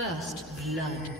First blood.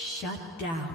Shut down.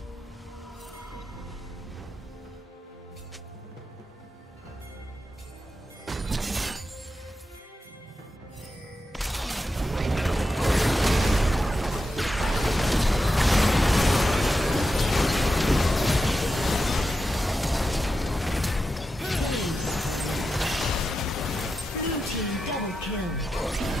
Shut down.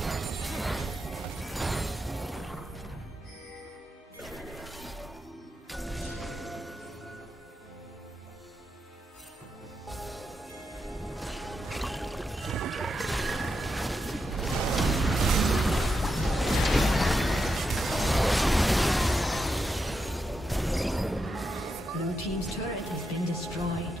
destroyed.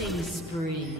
Kill. spree.